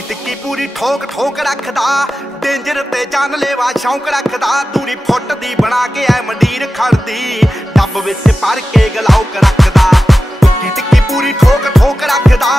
ਟਿੱਕੀ ਪੂਰੀ ਠੋਕ ਠੋਕ ਰੱਖਦਾ, ਡੇਂਜਰ ਤੇ ਜਾਨ ਲੈਵਾ ਸ਼ੌਂਕ ਰੱਖਦਾ ਦੂਰੀ ਫੁੱਟ ਦੀ ਬਣਾ ਕੇ ਐ ਮੰਡੀਰ ਖੜਦੀ ਡੱਬ ਵਿੱਚ ਭਰ ਕੇ ਗਲਾਉਕ ਰੱਖਦਾ। ਟਿੱਕੀ ਟਿੱਕੀ ਪੂਰੀ ਠੋਕ ਠੋਕ ਰੱਖਦਾ,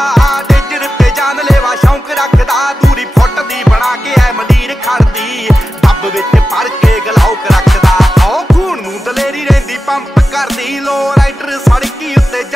ਡੇਂਜਰ ਤੇ ਜਾਨ ਲੈਵਾ ਸ਼ੌਂਕ ਰੱਖਦਾ ਦੂਰੀ ਫੁੱਟ ਦੀ ਬਣਾ ਕੇ ਐ ਮੰਡੀਰ ਖੜਦੀ ਡੱਬ ਵਿੱਚ ਭਰ ਕੇ ਗਲਾਉਕ ਰੱਖਦਾ। ਓ ਖੂਨ ਨੂੰ ਦਲੇਰੀ ਰਹਿੰਦੀ, ਪੰਪ ਕਰਦੀ ਲੋ ਰਾਈਡਰ ਸੜਕੀ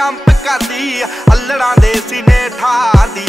ਜੰਪ ਕਰਦੀ ਅੱਲੜਾਂ ਦੇ ਸੀਨੇ ਠਾ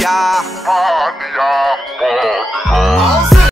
ਆ Mania, mania.